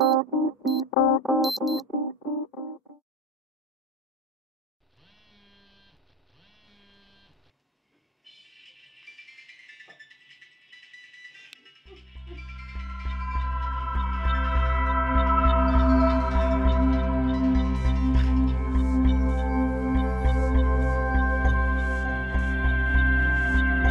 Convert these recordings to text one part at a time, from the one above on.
Thank you.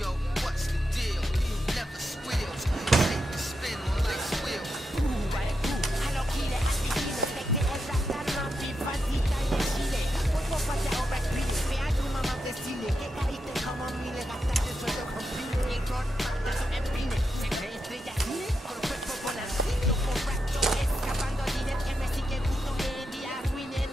yo.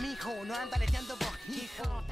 mijo, no andan aleteando hijo.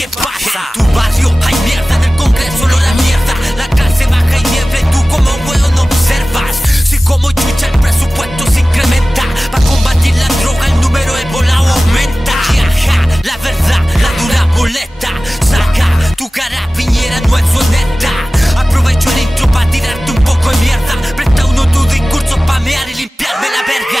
buscar a Piñera no es honesta Aprovecho el intro para tirarte un poco de mierda. Presta uno tu discurso pa' mear y limpiarme la verga.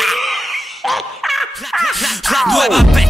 La, la, la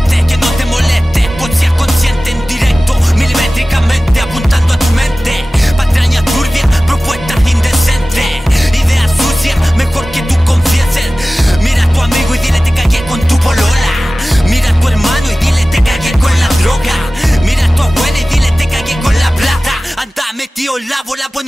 habla pues